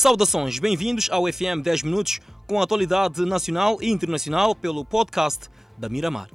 Saudações, bem-vindos ao FM 10 Minutos com a atualidade nacional e internacional pelo podcast da Miramar.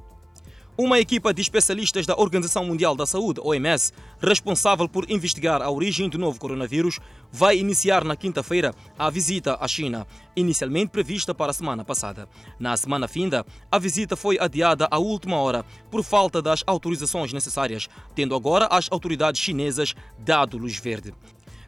Uma equipa de especialistas da Organização Mundial da Saúde, OMS, responsável por investigar a origem do novo coronavírus, vai iniciar na quinta-feira a visita à China, inicialmente prevista para a semana passada. Na semana finda, a visita foi adiada à última hora por falta das autorizações necessárias, tendo agora as autoridades chinesas dado luz verde.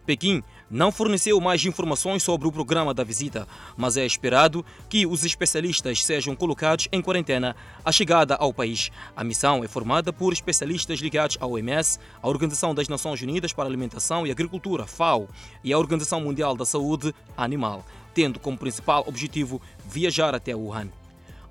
Pequim não forneceu mais informações sobre o programa da visita, mas é esperado que os especialistas sejam colocados em quarentena à chegada ao país. A missão é formada por especialistas ligados à OMS, a Organização das Nações Unidas para a Alimentação e Agricultura, FAO, e a Organização Mundial da Saúde Animal, tendo como principal objetivo viajar até Wuhan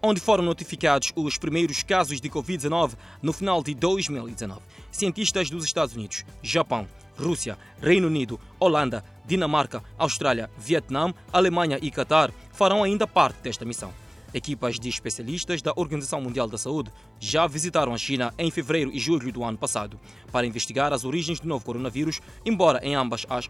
onde foram notificados os primeiros casos de Covid-19 no final de 2019. Cientistas dos Estados Unidos, Japão, Rússia, Reino Unido, Holanda, Dinamarca, Austrália, Vietnã, Alemanha e Catar farão ainda parte desta missão. Equipas de especialistas da Organização Mundial da Saúde já visitaram a China em fevereiro e julho do ano passado para investigar as origens do novo coronavírus, embora em ambas as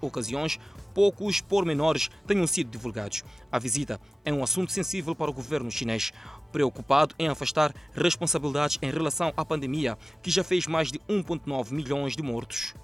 ocasiões poucos pormenores tenham sido divulgados. A visita é um assunto sensível para o governo chinês, preocupado em afastar responsabilidades em relação à pandemia, que já fez mais de 1,9 milhões de mortos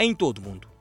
em todo o mundo.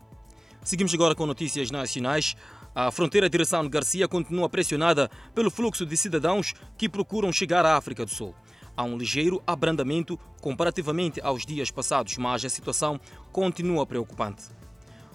Seguimos agora com notícias nacionais. A fronteira de Garcia continua pressionada pelo fluxo de cidadãos que procuram chegar à África do Sul. Há um ligeiro abrandamento comparativamente aos dias passados, mas a situação continua preocupante.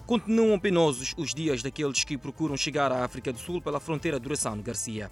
Continuam penosos os dias daqueles que procuram chegar à África do Sul pela fronteira Ressano Garcia.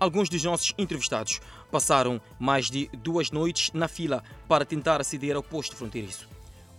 Alguns dos nossos entrevistados passaram mais de duas noites na fila para tentar aceder ao posto fronteiriço.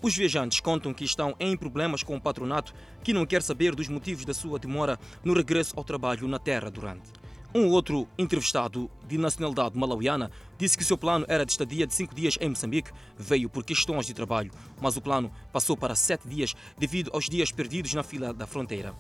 Os viajantes contam que estão em problemas com o patronato que não quer saber dos motivos da sua demora no regresso ao trabalho na terra durante. Um outro entrevistado de nacionalidade malauiana disse que seu plano era de estadia de cinco dias em Moçambique, veio por questões de trabalho, mas o plano passou para sete dias devido aos dias perdidos na fila da fronteira.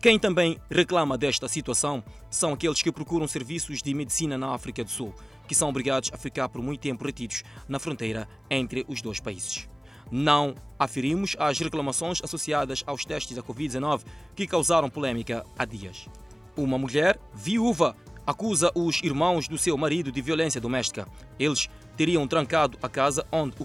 Quem também reclama desta situação são aqueles que procuram serviços de medicina na África do Sul, que são obrigados a ficar por muito tempo retidos na fronteira entre os dois países não aferimos às reclamações associadas aos testes da Covid-19 que causaram polêmica há dias. Uma mulher viúva acusa os irmãos do seu marido de violência doméstica. Eles teriam trancado a casa onde o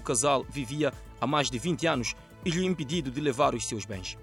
casal vivia há mais de 20 anos e lhe impedido de levar os seus bens.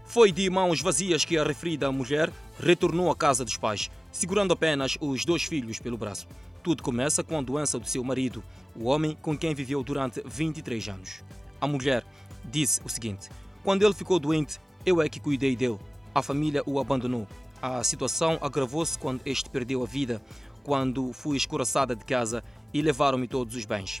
Foi de mãos vazias que a referida mulher retornou à casa dos pais, segurando apenas os dois filhos pelo braço. Tudo começa com a doença do seu marido, o homem com quem viveu durante 23 anos. A mulher disse o seguinte: Quando ele ficou doente, eu é que cuidei dele. A família o abandonou. A situação agravou-se quando este perdeu a vida, quando fui escoraçada de casa e levaram-me todos os bens.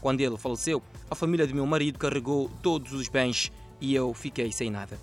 Quando ele faleceu, a família do meu marido carregou todos os bens e eu fiquei sem nada.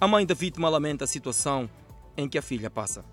A mãe da vítima lamenta a situação em que a filha passa.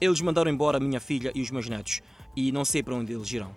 Eles mandaram embora a minha filha e os meus netos e não sei para onde eles irão.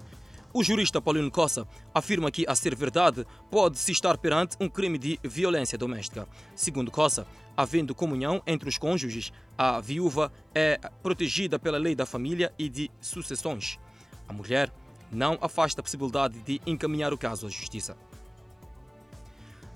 O jurista Paulino Cossa afirma que, a ser verdade, pode-se estar perante um crime de violência doméstica. Segundo Cossa, havendo comunhão entre os cônjuges, a viúva é protegida pela lei da família e de sucessões. A mulher não afasta a possibilidade de encaminhar o caso à justiça.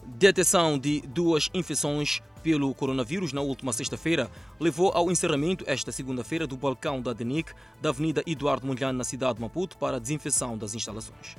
Detecção de duas infecções pelo coronavírus na última sexta-feira levou ao encerramento esta segunda-feira do balcão da DENIC da Avenida Eduardo Mondlane na cidade de Maputo para a desinfecção das instalações.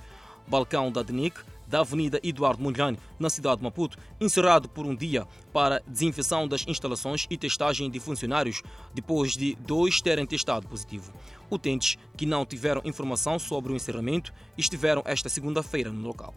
Balcão da DENIC da Avenida Eduardo Mondlane na cidade de Maputo, encerrado por um dia para desinfecção das instalações e testagem de funcionários depois de dois terem testado positivo. Utentes que não tiveram informação sobre o encerramento estiveram esta segunda-feira no local.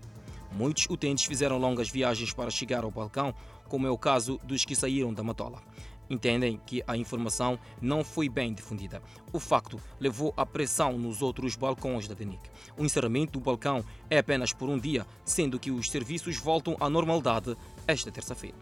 Muitos utentes fizeram longas viagens para chegar ao balcão, como é o caso dos que saíram da Matola. Entendem que a informação não foi bem difundida. O facto levou à pressão nos outros balcões da DENIC. O encerramento do balcão é apenas por um dia, sendo que os serviços voltam à normalidade esta terça-feira.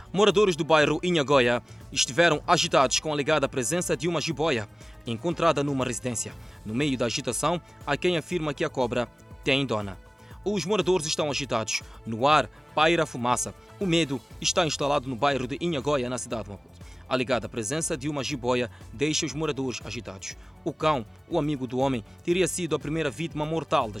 Moradores do bairro Inhagoia estiveram agitados com a alegada presença de uma jiboia encontrada numa residência. No meio da agitação, há quem afirma que a cobra tem dona. Os moradores estão agitados. No ar paira fumaça. O medo está instalado no bairro de Inhagoia, na cidade de Maputo. A ligada presença de uma jiboia deixa os moradores agitados. O cão, o amigo do homem, teria sido a primeira vítima mortal da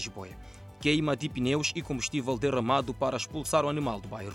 jiboia. Queima de pneus e combustível derramado para expulsar o animal do bairro.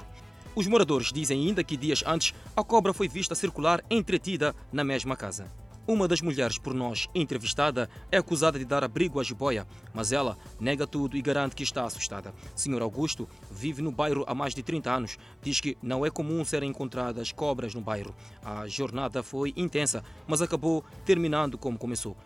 Os moradores dizem ainda que dias antes a cobra foi vista circular entretida na mesma casa. Uma das mulheres por nós entrevistada é acusada de dar abrigo à jiboia, mas ela nega tudo e garante que está assustada. Senhor Augusto vive no bairro há mais de 30 anos. Diz que não é comum serem encontradas cobras no bairro. A jornada foi intensa, mas acabou terminando como começou.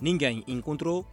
Ninguém encontrou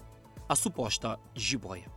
a suposta jiboia.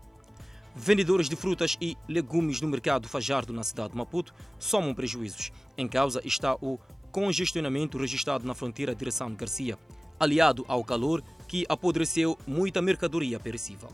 Vendedores de frutas e legumes no mercado Fajardo, na cidade de Maputo, somam prejuízos. Em causa está o congestionamento registrado na fronteira direção Garcia, aliado ao calor que apodreceu muita mercadoria perecível.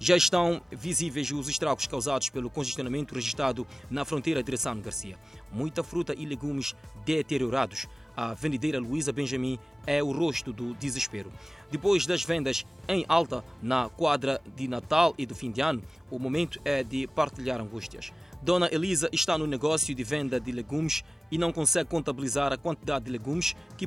Já estão visíveis os estragos causados pelo congestionamento registrado na fronteira direção Garcia. Muita fruta e legumes deteriorados. A vendedeira Luísa Benjamin é o rosto do desespero. Depois das vendas em alta na quadra de Natal e do fim de ano, o momento é de partilhar angústias. Dona Elisa está no negócio de venda de legumes e não consegue contabilizar a quantidade de legumes que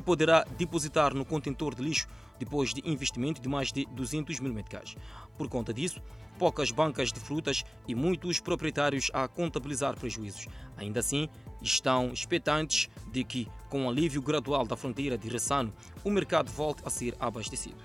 poderá depositar no contentor de lixo depois de investimento de mais de 200 mil meticais. Por conta disso, poucas bancas de frutas e muitos proprietários a contabilizar prejuízos. Ainda assim, estão expectantes de que, com o alívio gradual da fronteira de Ressano, o mercado volte a ser abastecido.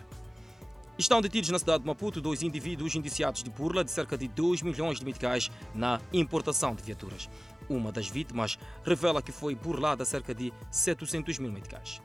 Estão detidos na cidade de Maputo dois indivíduos indiciados de burla de cerca de 2 milhões de meticais na importação de viaturas. Uma das vítimas revela que foi burlada cerca de 700 mil meticais.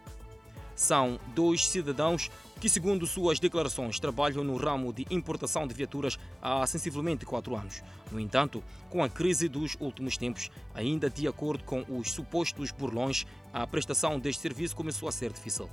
São dois cidadãos que, segundo suas declarações, trabalham no ramo de importação de viaturas há sensivelmente quatro anos. No entanto, com a crise dos últimos tempos, ainda de acordo com os supostos burlões, a prestação deste serviço começou a ser difícil.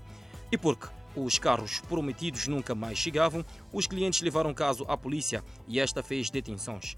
E porque os carros prometidos nunca mais chegavam, os clientes levaram caso à polícia e esta fez detenções.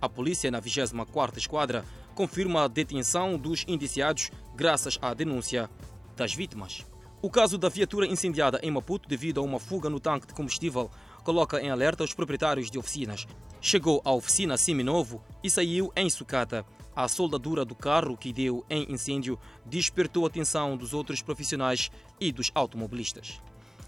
A polícia, na 24ª Esquadra, confirma a detenção dos indiciados graças à denúncia das vítimas. O caso da viatura incendiada em Maputo devido a uma fuga no tanque de combustível coloca em alerta os proprietários de oficinas. Chegou à oficina seminovo e saiu em sucata. A soldadura do carro que deu em incêndio despertou a atenção dos outros profissionais e dos automobilistas.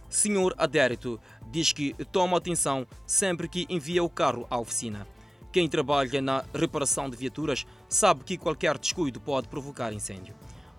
Senhor Adérito diz que toma atenção sempre que envia o carro à oficina. Quem trabalha na reparação de viaturas sabe que qualquer descuido pode provocar incêndio.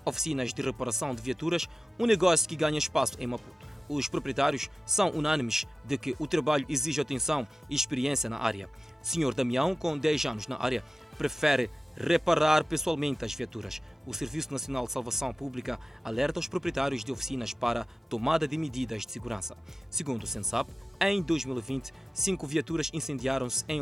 Oficinas de reparação de viaturas, um negócio que ganha espaço em Maputo. Os proprietários são unânimes de que o trabalho exige atenção e experiência na área. Senhor Damião, com 10 anos na área, prefere reparar pessoalmente as viaturas. O Serviço Nacional de Salvação Pública alerta os proprietários de oficinas para tomada de medidas de segurança. Segundo o Sensap, em 2020, cinco viaturas incendiaram-se em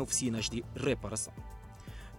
oficinas de reparação.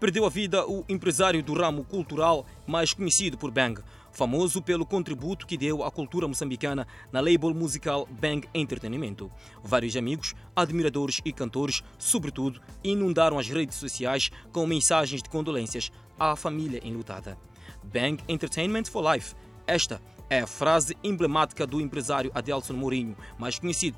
Perdeu a vida o empresário do ramo cultural mais conhecido por Bang famoso pelo contributo que deu à cultura moçambicana na label musical Bang Entretenimento. Vários amigos, admiradores e cantores, sobretudo, inundaram as redes sociais com mensagens de condolências à família enlutada. Bang Entertainment for Life. Esta é a frase emblemática do empresário Adelson Mourinho, mais conhecido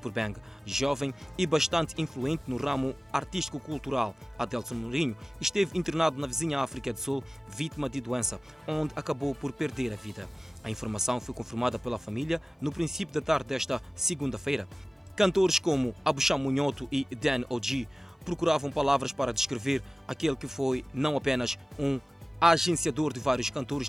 por Bang, jovem e bastante influente no ramo artístico-cultural. Adelson Mourinho esteve internado na vizinha África do Sul, vítima de doença, onde acabou por perder a vida. A informação foi confirmada pela família no princípio da tarde desta segunda-feira. Cantores como Abucham Munhoto e Dan Oji procuravam palavras para descrever aquele que foi não apenas um agenciador de vários cantores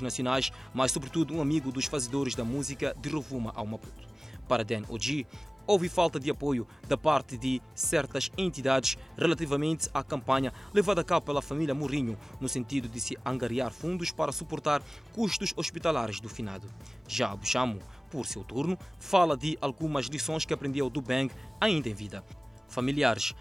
nacionais, mas sobretudo um amigo dos fazedores da música de Rovuma ao Maputo. Para Dan Oji, houve falta de apoio da parte de certas entidades relativamente à campanha levada a cabo pela família Mourinho, no sentido de se angariar fundos para suportar custos hospitalares do finado. Já Buchamo, por seu turno, fala de algumas lições que aprendeu do Bang ainda em vida familiares,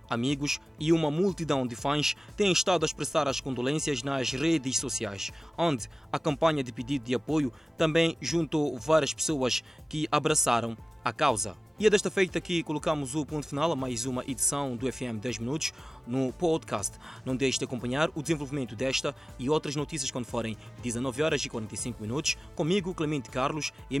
amigos e uma multidão de fãs têm estado a expressar as condolências nas redes sociais, onde a campanha de pedido de apoio também juntou várias pessoas que abraçaram a causa. E é desta feita que colocamos o ponto final a mais uma edição do FM 10 Minutos no podcast. Não deixe de acompanhar o desenvolvimento desta e outras notícias quando forem 19 horas e 45 minutos, comigo, Clemente Carlos, e a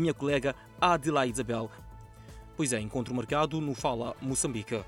minha colega Adelaide Isabel. Pois é, encontro marcado no Fala Moçambique.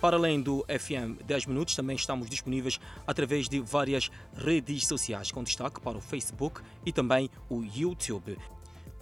Para além do FM 10 Minutos, também estamos disponíveis através de várias redes sociais, com destaque para o Facebook e também o YouTube.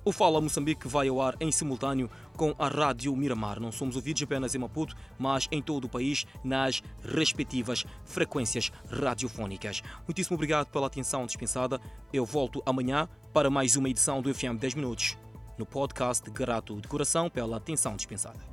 O Fala Moçambique vai ao ar em simultâneo com a Rádio Miramar. Não somos ouvidos apenas em Maputo, mas em todo o país, nas respectivas frequências radiofónicas. Muitíssimo obrigado pela atenção dispensada. Eu volto amanhã para mais uma edição do FM 10 Minutos. No podcast, grato de coração pela atenção dispensada.